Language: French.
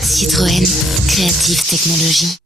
Citroën, créative technologie.